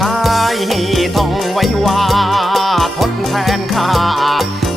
ชายท่องไว้ว่าทดแทนค่า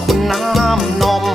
คุณน้ำนม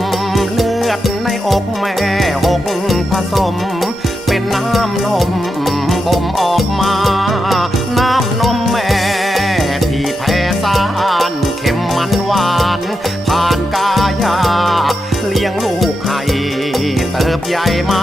เลือดในอกแม่หกผสม เป็นน้ำนมบ่มออกมา น้ำนมแม่ที่แพ้สารเข็มมันหวาน ผ่านกายา เลี้ยงลูกให้เติบใหญ่มา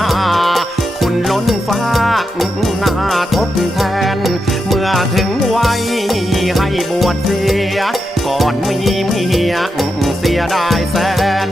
คุณล้นฟ้าหน้าทบ ถึงวัยให้บวชเสีย ก่อนมีเมียเสียได้แสน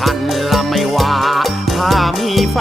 ท่านละไม่ว่า ถ้ามีแฟ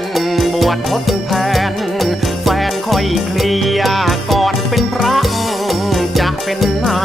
น บวชทดแทน แฟนค่อยเคลียก่อนเป็นพระจะเป็นนา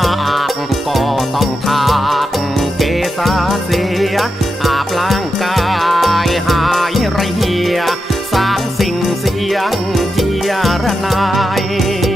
คก็ต้องทาเกษาเสีย อาบล้างกายหายไระเหีย สร้างสิ่งเสียงเจียรนาย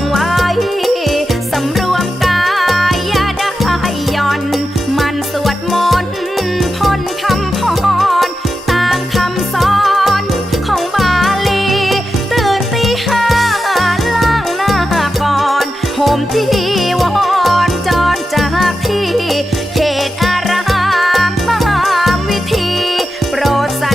um ai